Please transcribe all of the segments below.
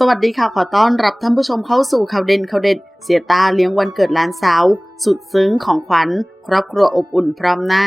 สวัสดีค่ะ ขอต้อนรับท่านผู้ชมเข้าสู่ข่าวเด่นข่าวเด็ด เสียตาเลี้ยงวันเกิดหลานสาว สุดซึ้งของขวัญ ครอบครัวอบอุ่นพร้อมหน้า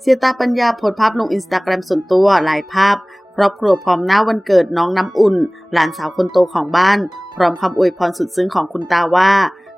เสียตาปัญญาโพสภาพลงอินสตาแกรมส่วนตัวหลายภาพ ครอบครัวพร้อมหน้าวันเกิดน้องน้ำอุ่น หลานสาวคนโตของบ้าน พร้อมคำอวยพรสุดซึ้งของคุณตาว่า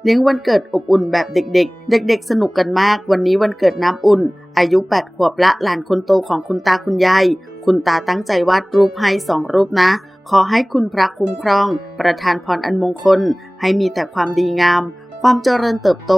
เลี้ยงวันเกิดอบอุ่นแบบเด็ก ๆ เด็ก ๆ สนุกกันมาก วันนี้วันเกิดน้ำอุ่น อายุ 8 ขวบละหลานคนโตของคุณตาคุณยาย คุณตาตั้งใจวาดรูปให้สองรูปนะ ขอให้คุณพระคุ้มครอง ประทานพรอันมงคล ให้มีแต่ความดีงาม ความเจริญเติบโต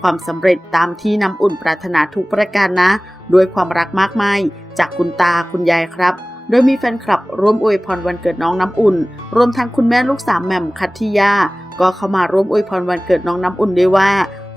ความสำเร็จตามที่น้ำอุ่นปรารถนาทุกประการนะ ด้วยความรักมากมาย จากคุณตาคุณยายครับโดยมีแฟนคลับร่วมอวยพรวันเกิดน้องน้ำอุ่น รวมทั้งคุณแม่ลูกสามแหม่มคัทธิยา ก็เข้ามาร่วมอวยพรวันเกิดน้องน้ำอุ่นด้วยว่า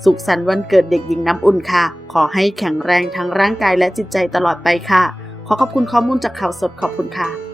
สุขสันต์วันเกิดเด็กหญิงน้ำอุ่นค่ะ ขอให้แข็งแรงทั้งร่างกายและจิตใจตลอดไปค่ะ ขอขอบคุณข้อมูลจากข่าวสดขอบคุณค่ะ